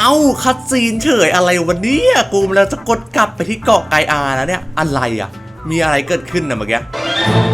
เอ้าคัดซีนเฉยอะไรวันนี้กูแล้วจะกดกลับไปที่เกาะไกอาแล้วเนี่ย อะไรอะ มีอะไรเกิดขึ้นนะเมื่อกี้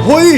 เฮ้ย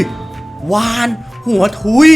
วานหัวทุย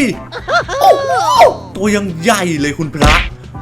ตัวยังใหญ่เลยคุณพระ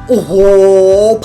โอ้โห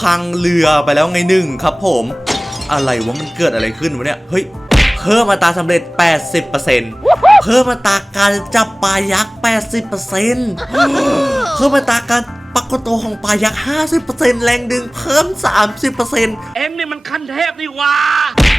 พังเรือไปแล้วไงหนึ่งครับผม อะไรวะมันเกิดอะไรขึ้นวะเนี่ยเฮ้ยเพิ่มอัตาสำเร็จ 80%เพิ่มอัตราการจับปลายักษ์ 80%เพิ่มอัตาการ ปักกโตของปลายักษ์ 50%แรงดึงเพิ่ม 30%เอ็งนี่มันขั้นเทพนี่หว่า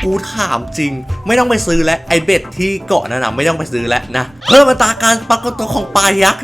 กูถามจริง ไม่ต้องไปซื้อแล้วไอเบ็ดที่เกาะนั่นนะไม่ต้องไปซื้อแล้วนะ เพิ่มอัตราการปรากฏตัวของปลายักษ์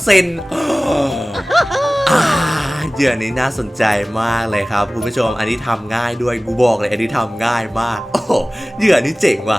100%อ่าเหยื่อนี้น่าสนใจมากเลยครับคุณผู้ชมอันนี้ทำง่ายด้วยกูบอกเลยอันนี้ทำง่ายมาก โอ้โหเหยื่อนี้เจ๋งว่ะ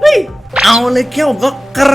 เฮ้ยเอาเลยแก้วก็กร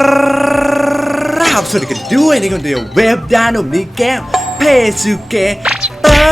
าบสวัสดีกันด้วยในคนเดียวเว็บดาหนุ่มนี่แก้ว เพซูเกะเตอ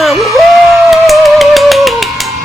ร์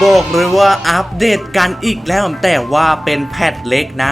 บอกเลยว่าอัปเดตกันอีกแล้วแต่ว่าเป็นแพทเล็กนะ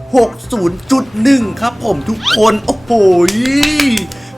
1.60.1 ครับผมทุกคน โอ้โห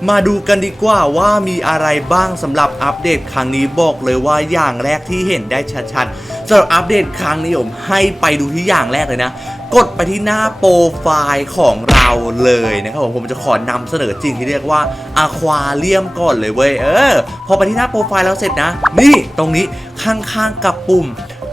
มาดูกันดีกว่าว่ามีอะไรบ้างสำหรับอัปเดตครั้งนี้บอกเลยว่าอย่างแรกที่เห็นได้ชัดๆสำหรับอัปเดตครั้งนี้ผมให้ไปดูที่อย่างแรกเลยนะ กดไปที่หน้าโปรไฟล์ของเราเลยนะครับผมผมจะขอนำเสนอจริงที่เรียกว่าอะควาเรียมก่อนเลยเว้ยเออ พอไปที่หน้าโปรไฟล์แล้วเสร็จนะ นี่ตรงนี้ข้างๆกับปุ่ม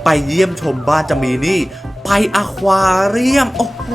ไปเยี่ยมชมบ้านจะมีนี่ไปอะควาเรียม โอ้โห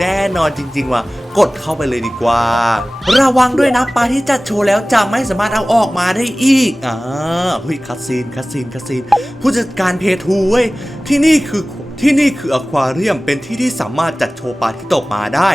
แน่นอนจริง ๆ ว่ะ กดเข้าไปเลยดีกว่า ระวังด้วยนะปลาที่จัดโชว์แล้วจะไม่สามารถเอาออกมาได้อีกอ่าเฮ้ยคัสซีนคัสซีนคัสซีนผู้จัดการเพทูเว้ยที่นี่คือ ที่นี่คืออควาเรียมเป็นที่ที่สามารถจัดโชว์ปลาที่ตกมาได้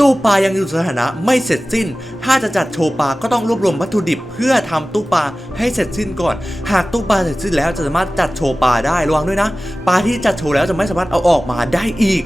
ตู้ปลายังอยู่สถานะไม่เสร็จสิ้น ถ้าจะจัดโชว์ปลาก็ต้องรวบรวมวัตถุดิบ เพื่อทำตู้ปลาให้เสร็จสิ้นก่อน หากตู้ปลาเสร็จสิ้นแล้วจะสามารถจัดโชว์ปลาได้ระวังด้วยนะ ปลาที่จัดโชว์แล้วจะไม่สามารถเอาออกมาได้อีก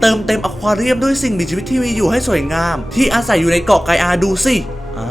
เติมเต็มอควาเรียมด้วยสิ่งมีชีวิตที่มีอยู่ให้สวยงาม ที่อาศัยอยู่ในเกาะไกอาดูสิอ่า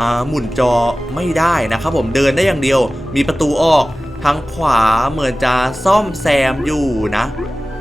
อ่าหมุนจอไม่ได้นะครับผมเดินได้อย่างเดียว มีประตูออก ทางขวาเหมือนจะซ่อมแซมอยู่นะ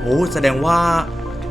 โอ้แสดงว่า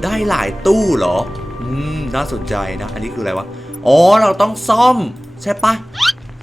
ได้หลายตู้เหรอ อืม น่าสนใจนะ อันนี้คืออะไรวะ อ๋อ เราต้องซ่อม ใช่ปะ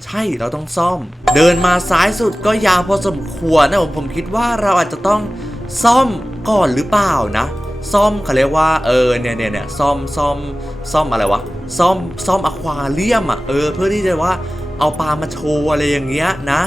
ใช่ เราต้องซ่อม เดินมาซ้ายสุดก็ยาวพอสมควรนะผม ผมคิดว่าเราอาจจะต้องซ่อมก่อนหรือเปล่านะ ซ่อมเขาเรียกว่า เออ เนี่ยเนี่ยเนี่ยซ่อมซ่อมซ่อมอะไรวะ ซ่อมซ่อมอควาเรียมอะเออ เพื่อที่จะว่าเอาปลามาโชว์อะไรอย่างเงี้ยนะ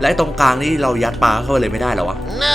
และไอ้ตรงกลางนี่เรายัดปลาเข้าไปเลยไม่ได้เหรอวะ no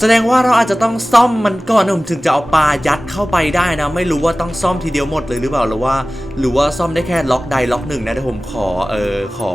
แสดงว่าเราอาจจะต้องซ่อมมันก่อนนะผมถึงจะเอาปลายัดเข้าไปได้นะ ไม่รู้ว่าต้องซ่อมทีเดียวหมดเลยหรือเปล่าหรือว่า หรือว่าซ่อมได้แค่ล็อกใดล็อกหนึ่งนะเดี๋ยวผมขอเออขอ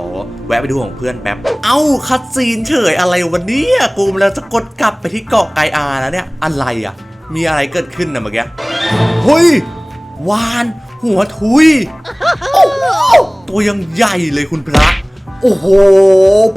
แวะไปดูของเพื่อนแป๊บ เอ้าคัดซีนเฉยอะไรวันนี้กูแล้วจะกดกลับไปที่เกาะไกอาแล้วเนี่ยอะไรอะ มีอะไรเกิดขึ้นนะเมื่อกี้เฮ้ยวาน หัวทุยโอ้โหตัวยังใหญ่เลยคุณพระ โอ้โห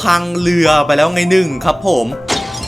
พังเรือไปแล้วไงหนึ่งครับผม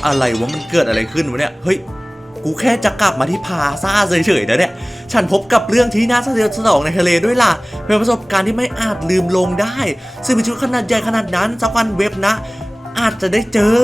อะไรวะมันเกิดอะไรขึ้นวะเนี่ยเฮ้ยกูแค่จะกลับมาที่พาซาเฉยๆนะเนี่ย ฉันพบกับเรื่องที่น่าสะเทือนสมองในทะเลด้วยล่ะ เป็นประสบการณ์ที่ไม่อาจลืมลงได้ ซึ่งเป็นชุดขนาดใหญ่ขนาดนั้นสักวันเว็บนะ อาจจะได้เจอ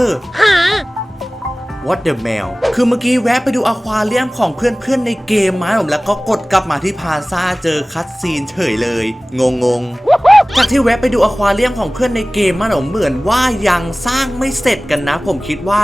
What the mail คือเมื่อกี้แวะไปดูอควาเรียมของเพื่อนๆในเกมมาผมแล้วก็กดกลับมาที่พาซาเจอคัตซีนเฉยเลย งงงๆ จากที่แวะไปดูอควาเรียมของเพื่อนในเกมมาผมเหมือนว่ายังสร้างไม่เสร็จกันนะ ผมคิดว่า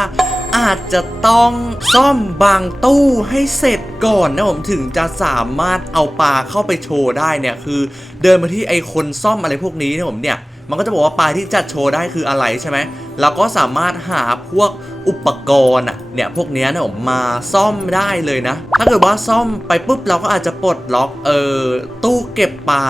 อาจจะต้องซ่อมบางตู้ให้เสร็จก่อนนะผมถึงจะสามารถเอาปลาเข้าไปโชว์ได้เนี่ยคือ เดินมาที่ไอคนซ่อมอะไรพวกนี้นะผมเนี่ย มันก็จะบอกว่าปลาที่จัดโชว์ได้คืออะไรใช่ไหมเราก็สามารถหาพวกอุปกรณ์อะเนี่ยพวกนี้นี่ยผมมาซ่อมได้เลยนะ ถ้าเกิดว่าซ่อมไปปุ๊บเราก็อาจจะปลดล็อกเออตู้เก็บปลา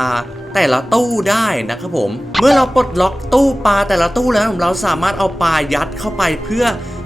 แต่ละตู้ได้นะครับผม เมื่อเราปลดล็อกตู้ปลาแต่ละตู้แล้วเราสามารถเอาปลายัดเข้าไปเพื่อ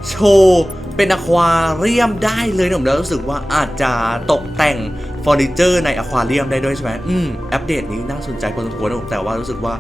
โชว์เป็นอควาเรียมได้เลยนะผมแล้วรู้สึกว่าอาจจะตกแต่งเฟอร์นิเจอร์ในอควาเรียมได้ด้วยใช่ไหมอืมอัปเดตนี้น่าสนใจพอสมควรนะผมแต่ว่ารู้สึกว่า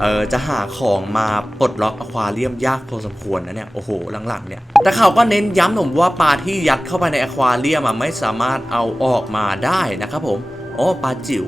เออจะหาของมาปลดล็อกอควาเรียมยากพอสมควรนะเนี่ยโอ้โหหลังๆเนี่ยแต่เขาก็เน้นย้ำผมว่าปลาที่ยัดเข้าไปในอควาเรียมอะไม่สามารถเอาออกมาได้นะครับผมอ๋อปลาจิ๋ว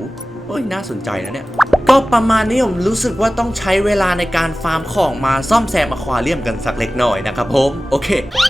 เฮ้ยน่าสนใจนะเนี่ย ก็ประมาณนี้ผมรู้สึกว่าต้องใช้เวลาในการฟาร์มของมาซ่อมแซมอควาเรียมกันสักเล็กน้อยนะครับผมโอเค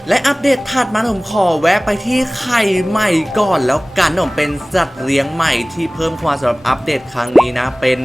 และอัปเดตถัดมาผมขอแวะไปที่ไข่ใหม่ก่อนแล้วกันผมเป็นสัตว์เลี้ยงใหม่ที่เพิ่มความสำหรับอัปเดตครั้งนี้นะเป็น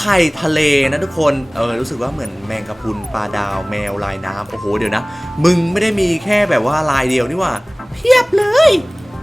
ไข่ทะเลนะทุกคน เออรู้สึกว่าเหมือนแมงกะพรุนปลาดาวแมวลายน้ำโอ้โหเดี๋ยวนะ มึงไม่ได้มีแค่แบบว่าลายเดียวนี่ว่า เพียบเลย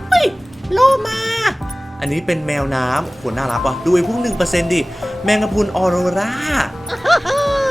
เฮ้ยโลมา อันนี้เป็นแมวน้ำโอ้โหน่ารักว่ะดูไอ้พวกหนึ่งเปอร์เซ็นต์ดิ แมงกะพรุนออโรรา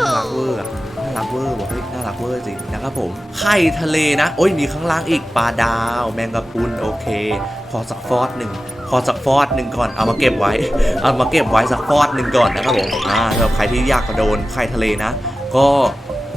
น่ารักเวอร์อะน่ารักเวอร์บอกเฮ้ยน่ารักเวอร์จริงนะครับผม ไข่ทะเลนะ โอ้ยมีข้างล่างอีกปลาดาว แมงกะพรุนโอเค ขอสักฟอดหนึ่งขอสักฟอดหนึ่งก่อน เอามาเก็บไว้ เอามาเก็บไว้สักฟอดหนึ่งก่อนนะครับผมอ่าสำหรับใครที่อยากกระโดนไข่ทะเลนะ ก็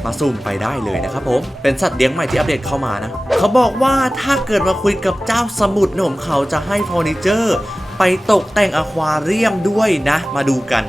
มาสุ่มไปได้เลยนะครับผม เป็นสัตว์เลี้ยงใหม่ที่อัปเดตเข้ามานะ เขาบอกว่าถ้าเกิดมาคุยกับเจ้าสมุทรหนุ่มเขาจะให้เฟอร์นิเจอร์ ไปตกแต่งอควาเรียมด้วยนะ มาดูกัน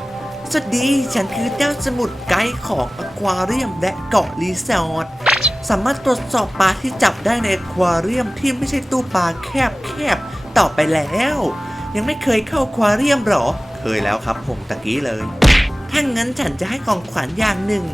สวัสดี ฉันคือเจ้าสมุทรไกด์ของอควาเรียมและเกาะรีสอร์ทสามารถตรวจสอบปลาที่จับได้ในอควาเรียมที่ไม่ใช่ตู้ปลาแคบๆต่อไปแล้ว ยังไม่เคยเข้าอควาเรียมหรอ เคยแล้วครับผมตะกี้เลยถ้างั้นฉันจะให้ของขวัญอย่างหนึ่ง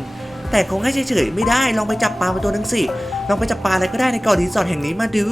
แต่คงให้เฉยๆไม่ได้ลองไปจับปลามาตัวหนึงสิลองไปจับปลาอะไรก็ได้ในเกาะรีสอร์ทแห่งนี้มาดู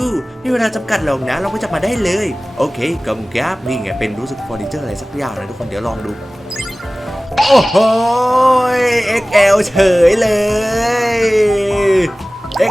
มีเวลาจำกัดหรอกนะลองไปจับมาได้เลย โอเคกำกับนี่ไงเป็นรู้สึกเฟอร์นิเจอร์อะไรสักอย่างเลยทุกคนเดี๋ยวลองดูโอ้โห XL เฉยเลย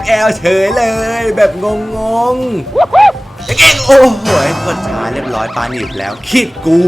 XL เฉยเลย แบบงงงๆ XL โอ้โหกดช้าเรียบร้อยปลาหนีบแล้วคิดกู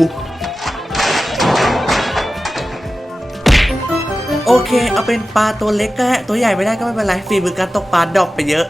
โอเค เอาเป็นปลาตัวเล็กก็ได้ตัวใหญ่ไม่ได้ก็ไม่เป็นไรฝีมือการตกปลาดรอกไปเยอะ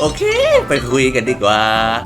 โอเค ไปคุยกันดีกว่า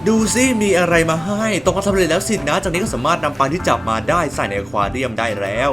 ดูซิมีอะไรมาให้ตกมาสำเร็จแล้วสินะจากนี้ก็สามารถนำปลาที่จับมาได้ใส่ในอควาเรียมได้แล้ว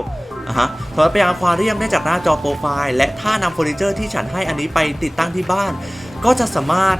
อะฮะสามารถไปยังอควาเรียมได้จากหน้าจอโปรไฟล์ และถ้านำเฟอร์นิเจอร์ที่ฉันให้อันนี้ไปติดตั้งที่บ้าน ก็จะสามารถ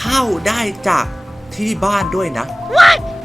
เข้าได้จากที่บ้านด้วยนะ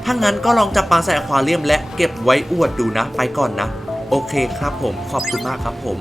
ถ้างั้นก็ลองจับปลาใส่อควาเรียมและเก็บไว้อวดดูนะ ไปก่อนนะ โอเคครับผมขอบคุณมากครับผม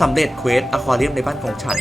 สำเร็จเควสอควาเรียมในบ้านของฉัน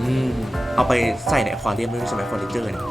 อืมเอาไปใส่ในอควาเรียมด้วยใช่ไหมเฟอร์นิเจอร์เนี่ย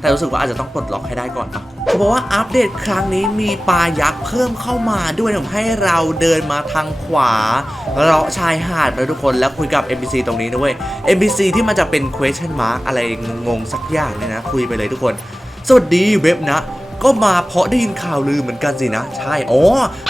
แต่รู้สึกว่าอาจจะต้องปลดล็อกให้ได้ก่อนอะเขาบอกว่าอัปเดตครั้งนี้มีปลายักษ์เพิ่มเข้ามาด้วยทำให้เราเดินมาทางขวาเลาะชายหาดเลยทุกคนแล้วคุยกับ NPC ตรงนี้นะเว้ย NPC ที่มันจะเป็น question mark อะไรงงๆสักอย่างเนี่ยนะ คุยไปเลยทุกคน สวัสดีเว็บนะ ก็มาเพราะได้ยินข่าวลือเหมือนกันสินะ ใช่ อ๋อ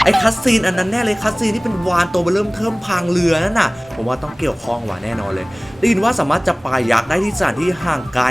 ไอ้คัสซีนอันนั้นแน่เลยคัสซีนที่เป็นวานตัวเร์เริ่มเทิมพังเรือนั่นน่ะ ผมว่าต้องเกี่ยวข้องว่ะแน่นอนเลย ได้ยินว่าสามารถจะปลายักษ์ได้ที่สถานที่ห่างไกล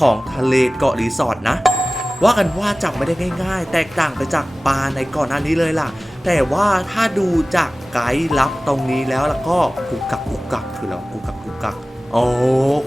ของทะเลเกาะรีสอร์ทนะ ว่ากันว่าจับไม่ได้ง่าย ๆ แตกต่างไปจากปลาในก่อนหน้านี้เลยล่ะ แต่ว่าถ้าดูจากไกด์ลับตรงนี้แล้วแล้วก็กุกกักกุกกักคือแล้วกุกกักกุกกัก โอ้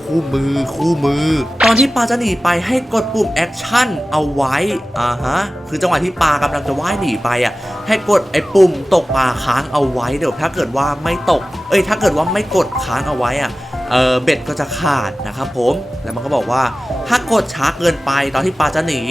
คู่มือคู่มือ ตอนที่ปลาจะหนีไปให้กดปุ่มแอคชั่นเอาไว้อ่าฮะคือจังหวะที่ปลากำลังจะว่ายหนีไปอะให้กดไอ้ปุ่มตกปลาค้างเอาไว้เดี๋ยวถ้าเกิดว่าไม่ตก เอ้ยถ้าเกิดว่าไม่กดค้างเอาไว้อะเออเบ็ดก็จะขาดนะครับผมแล้วมันก็บอกว่าถ้ากดช้าเกินไปตอนที่ปลาจะหนี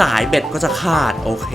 สายเบ็ดก็จะขาดโอเค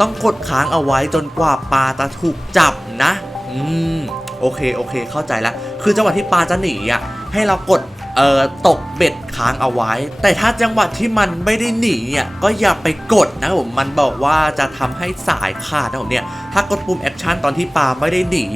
ต้องกดค้างเอาไว้จนกว่าปลาจะถูกจับนะ อืม โอเคโอเค เข้าใจแล้วคือจังหวะที่ปลาจะหนีอะให้เรากดเอ่อตกเบ็ดค้างเอาไว้ แต่ถ้าจังหวะที่มันไม่ได้หนีอะก็อย่าไปกดนะผมมันบอกว่าจะทำให้สายขาดนะผมเนี่ยถ้ากดปุ่มแอคชั่นตอนที่ปลาไม่ได้หนี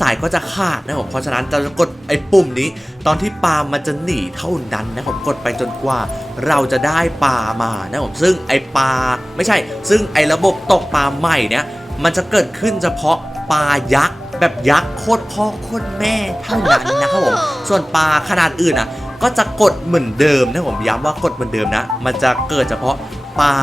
สายก็จะขาดนะผมเพราะฉะนั้นจะกดไอ้ปุ่มนี้ ตอนที่ปลามันจะหนีเท่านั้นนะผมกดไปจนกว่า เราจะได้ปลามานะผมซึ่งไอ้ปลาไม่ใช่ ซึ่งไอ้ระบบตกปลาใหม่เนี่ยมันจะเกิดขึ้นเฉพาะปลายักษ์ แบบยักษ์โคตรพ่อโคตรแม่เท่านั้นนะครับผมส่วนปลาขนาดอื่นอะ ก็จะกดเหมือนเดิมนะผมย้ำว่ากดเหมือนเดิมนะ มันจะเกิดเฉพาะปลา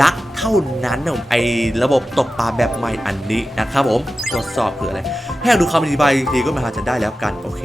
ยักษ์เท่านั้นนะผมไอระบบตกปลาแบบใหม่อันนี้นะครับผมตรวจสอบเผื่ออะไรถ้าอยากดูคำอธิบายดีๆก็มาหาฉันได้แล้วกันโอเค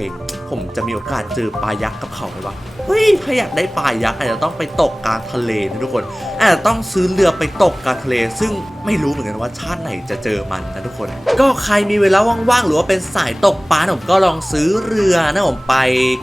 ผมจะมีโอกาสเจอปลายักษ์กับเขาไหมวะ เฮ้ยถ้าอยากได้ปลายักษ์อาจจะต้องไปตกกลารทะเลนะทุกคน อาจจะต้องซื้อเรือไปตกกลางทะเล ซึ่งไม่รู้เหมือนกันว่าชาติไหนจะเจอมันนะทุกคน ก็ใครมีเวลาว่างๆหรือว่าเป็นสายตกปลาผมก็ลองซื้อเรือนะผมไป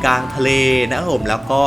กลางทะเลนะผมแล้วก็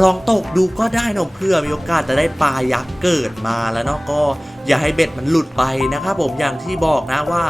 ลองตกดูก็ได้นะเพื่อมีโอกาสจะได้ปลายักษ์เกิดมาแล้วเนาะก็ อย่าให้เบ็ดมันหลุดไปนะครับผมอย่างที่บอกนะว่า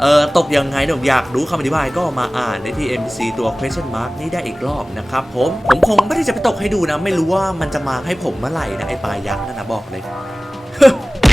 เออตกยังไงผมอยากรู้คำอธิบายก็มาอ่านในที่ MC ตัว question mark นี่ได้อีกรอบนะครับผมผมคงไม่ได้จะไปตกให้ดูนะ ไม่รู้ว่ามันจะมาให้ผมเมื่อไหร่นะไอปลายักษ์นั่นนะบอกเลย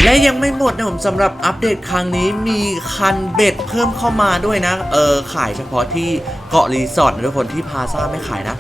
และยังไม่หมดนะผมสำหรับอัปเดตครั้งนี้มีคันเบ็ดเพิ่มเข้ามาด้วยนะ เออขายเฉพาะที่เกาะรีสอร์ทนะทุกคนที่พาซ่าไม่ขายนะ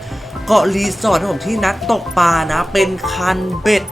เกาะรีสอร์ทนะผมที่นักตกปลานะ เป็นคันเบ็ด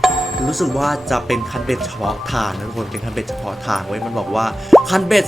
รู้สึกว่าจะเป็นคันเบ็ดเฉพาะทางนะทุกคนเป็นคันเบ็ดเฉพาะทางไว้ยมันบอกว่าคันเบ็ด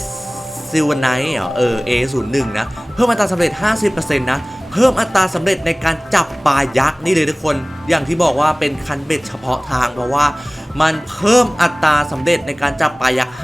ซิลไนท์เหรอเออ A01 นะ เพิ่มอัตราสำเร็จ 50%นะ เพิ่มอัตราสำเร็จในการจับปลายักษ์นี่เลยทุกคน อย่างที่บอกว่าเป็นคันเบ็ดเฉพาะทางเพราะว่ามันเพิ่มอัตราสำเร็จในการจับปลายักษ์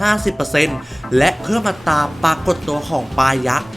50%และเพิ่มอัตราปรากฏตัวของปลายักษ์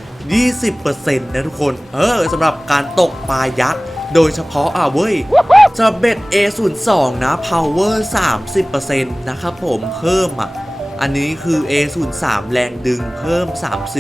20%นะทุกคน เออสำหรับการตกปลายักษ์ โดยเฉพาะอะเว้ย สำหรับเบ็ด A02 นะ power 30%นะครับผมเพิ่มอะ อันนี้คือ A03 แรงดึงเพิ่ม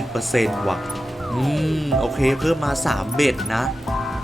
30%ว่ะ อืม โอเคเพิ่มมา 3 เบ็ดนะ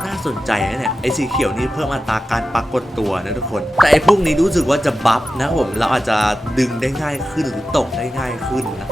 น่าสนใจนะเนี่ยไอสีเขียวนี่เพิ่มอัตราการปรากฏตัวนะทุกคน แต่ไอพวกนี้รู้สึกว่าจะบัฟนะผมเราอาจจะดึงได้ง่ายขึ้นหรือตกได้ง่ายขึ้นนะ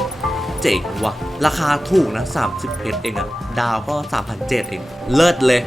เจ๋งว่ะ ราคาถูกนะ30เพชรเองอะดาวก็ 3,700 เอง เลิศเลย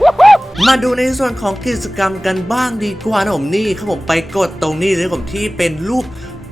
มาดูในส่วนของกิจกรรมกันบ้างดีกว่านะผมนี่ครับผมไปกดตรงนี้เลยผมที่เป็นรูป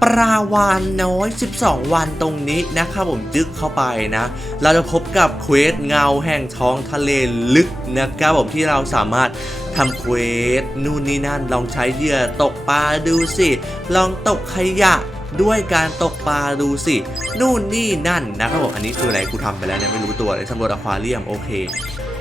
ปลาวานน้อย 12 วันตรงนี้นะครับผมจึกเข้าไปนะ เราจะพบกับเควสเงาแห่งท้องทะเลลึกนะครับผมที่เราสามารถทำเควสนู่นนี่นั่นลองใช้เหยื่อตกปลาดูสิ ลองตกขยะ ด้วยการตกปลาดูสิ นู่นนี่นั่นนะครับผมอันนี้คืออะไรกูทำไปแล้วเนี่ยไม่รู้ตัวเลยสำรวจอควาเรียมโอเค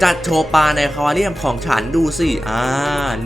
จัดโชว์ปลาในอควาเรียมของฉันดูสิอ่า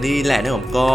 นี่แหละนี่ยผมก็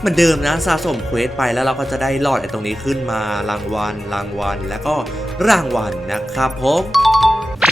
เหมือนเดิมนะสะสมเควสไปแล้วเราก็จะได้หลอดไอ้ตรงนี้ขึ้นมารางวัลรางวัลแล้วก็รางวัลนะครับผม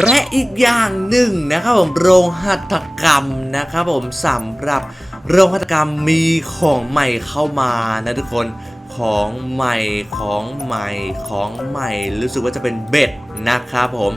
และอีกอย่างหนึ่งนะครับผมโรงหัตถกรรมนะครับผมสำหรับโรงหัตถกรรมมีของใหม่เข้ามานะทุกคน ของใหม่ของใหม่ของใหม่ รู้สึกว่าจะเป็นเบ็ดนะครับผม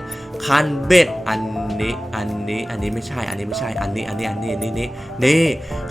คันเบ็ดอันนี้อันนี้อันนี้ไม่ใช่ อันนี้ไม่ใช่อันนี้อันนี้อันนี้นี่นี่นี่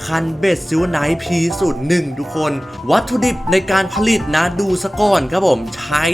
คันเบ็ดซิวไนพีสูตรหนึ่งทุกคน วัตถุดิบในการผลิตนะดูสะก่อนครับผมใช้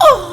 โอ้โห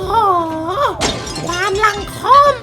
วานลังคอม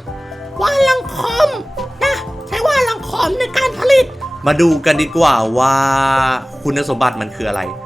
วานลังคอมนะใช้วานลังคอมในการผลิต มาดูกันดีกว่าว่าคุณสมบัติมันคืออะไรเ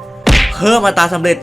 พิ่มอัตราสำเร็จ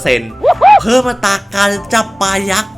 80%เพิ่มอัตราการจับปลายักษ์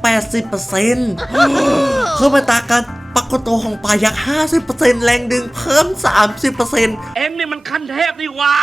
80%เพิ่มอัตราการปรากฏตัวของปลายักษ์ 50%แรงดึงเพิ่ม 30%เอ็งนี่มันขั้นเทพนี่หว่า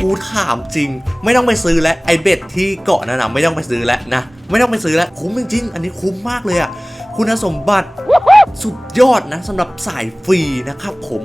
กูถามจริง ไม่ต้องไปซื้อแล้วไอเบ็ดที่เกาะนั่นนะไม่ต้องไปซื้อแล้วนะ ไม่ต้องไปซื้อแล้วคุ้มจริงๆ อันนี้คุ้มมากเลยอะคุณสมบัติสุดยอดนะสำหรับสายฟรีนะครับผม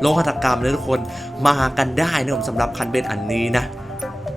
โลหัตถกรรมเลยทุกคนมากันได้นะผมสำหรับคันเบ็ดอันนี้นะ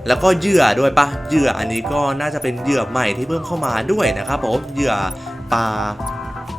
แล้วก็เหยื่อด้วยปะเหยื่ออันนี้ก็น่าจะเป็นเหยื่อใหม่ที่เพิ่มเข้ามาด้วยนะครับผมเหยื่อปลา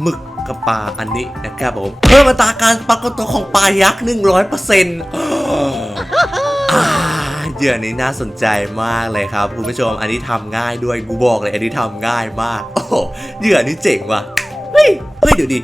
หมึกกับปลาอันนี้นะครับผมเพิ่มอัตราการปรากฏตัวของปลายักษ์100%อ่าเหยื่อนี้น่าสนใจมากเลยครับคุณผู้ชมอันนี้ทำง่ายด้วยกูบอกเลยอันนี้ทำง่ายมากโอ้เหยื่อนี้เจ๋งว่ะเฮ้ยเฮ้ยเดี๋ยวดิ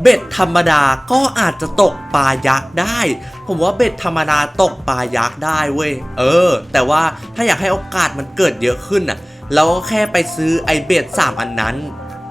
เบ็ดธรรมดาก็อาจจะตกปลายักษ์ได้ ผมว่าเบ็ดธรรมดาตกปลายักษ์ได้เว้ย เออ แต่ว่าถ้าอยากให้โอกาสมันเกิดเยอะขึ้นน่ะ เราก็แค่ไปซื้อไอเบ็ด3อันนั้น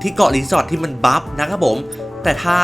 ที่เกาะรีสอร์ทที่มันบัฟนะครับผม แต่ถ้า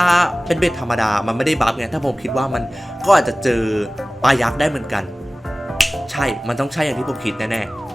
เป็นเบ็ดธรรมดามันไม่ได้บัฟไง ถ้าผมคิดว่ามันก็อาจจะเจอปลายักษ์ได้เหมือนกัน ใช่ มันต้องใช่อย่างที่ผมคิดแน่ๆ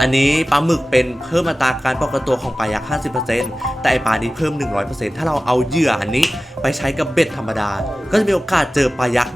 อันนี้ปลาหมึกเป็นเพิ่มอัตราการปรากตัวของปลายักษ์ 50%แต่ไอปลานี้เพิ่ม 100%ถ้าเราเอาเหยื่ออันนี้ไปใช้กับเบ็ดธรรมดา ก็จะมีโอกาสเจอปลายักษ์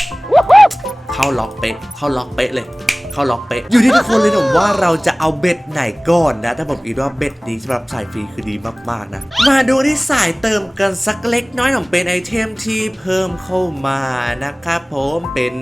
100%เข้าล็อกเป๊ะ เข้าล็อกเป๊ะเลย เข้าล็อกเป๊ะ อยู่ที่ทุกคนเลยผมว่าเราจะเอาเบ็ดไหนก่อนนะ แต่ผมคิดว่าเบ็ดนี้สำหรับสายฟรีคือดีมากๆนะ มาดูที่สายเติมกันสักเล็กน้อยผมเป็นไอเทมที่เพิ่มเข้ามานะครับผม เป็น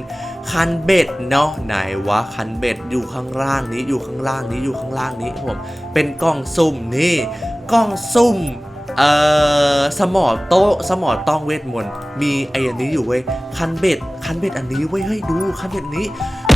คันเบ็ดเนาะไหนวะคันเบ็ดอยู่ข้างล่างนี้อยู่ข้างล่างนี้อยู่ข้างล่างนี้ผมเป็นกล่องซุ่มนี่กล่องซุ่มเอ่อสมอโต๊ะสมอต้องเวทมนต์มีไอ้อันนี้อยู่เว้ยคันเบ็ดคันเบ็ดอันนี้เว้ยเฮ้ยดูคันเบ็ดนี้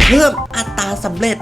เพิ่มอัตราสำเร็จ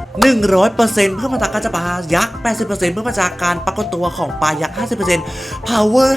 100%เพิ่มอัตราการจับปลายักษ์ 80%เพิ่มอัตราการปรากฏตัวของปลายักษ์ 50% power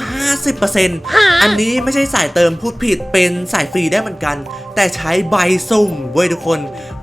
50%อันนี้ไม่ใช่สายเติมพูดผิดเป็นสายฟรีได้เหมือนกัน แต่ใช้ใบซุ่มเว้ยทุกคน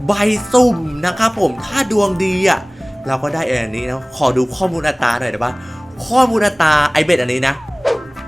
ใบซุ่มนะครับผมถ้าดวงดีอะเราก็ได้อันนี้นะขอดูข้อมูลอัตราหน่อยได้ปะข้อมูลอัตราไอเบ็ดอันนี้นะ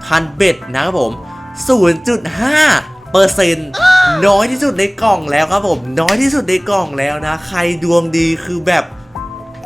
คันเบ็ดนะครับผม0.5เปอร์เซ็นต์ น้อยที่สุดในกล่องแล้วครับผม น้อยที่สุดในกล่องแล้วนะ ใครดวงดีคือแบบ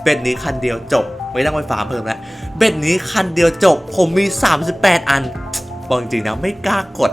เบ็ดนี้คันเดียวจบ ไม่ต้องไปฟาร์มเพิ่มแล้วเบ็ดนี้คันเดียวจบ ผมมี 38 อันบอกจริงๆนะไม่กล้ากด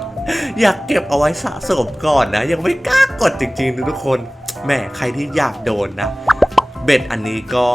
อยากเก็บเอาไว้สะสมก่อนนะ ยังไม่กล้ากดจริงๆนะทุกคนแหมใครที่อยากโดนนะเบ็ดอันนี้ก็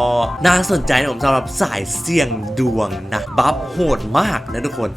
น่าสนใจนะผมสำหรับสายเสี่ยงดวงนะ บัฟโหดมากนะทุกคน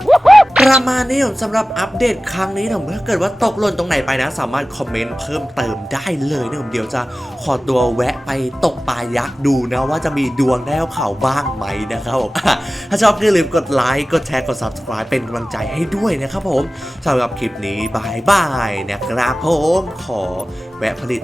ประมาณนี้ผมสำหรับอัปเดตครั้งนี้นะผมถ้าเกิดว่าตกหล่นตรงไหนไปนะ สามารถคอมเมนต์เพิ่มเติมได้เลยนะผมเดี๋ยวจะขอตัวแวะไปตกปลายักษ์ดูนะว่าจะมีดวงได้เขาบ้างไหมนะครับผมถ้าชอบก็อย่าลืมกดไลค์กดแชร์กด subscribe เป็นกำลังใจให้ด้วยนะครับผมสำหรับคลิปนี้บายบายนะครับผมขอแวะผลิต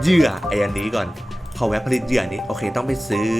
เหยื่อไอ้อันนี้ก่อนขอแวะผลิตเหยื่อนี้โอเคต้องไปซื้อ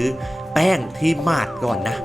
แป้งที่มาดก่อนนะ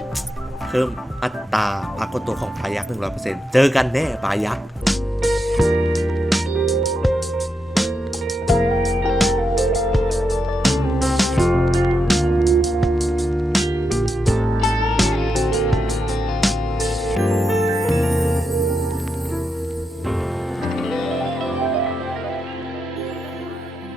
เพิ่มอัตราปรากฏตัวของปลายักษ์100%เจอกันแน่ปลายักษ์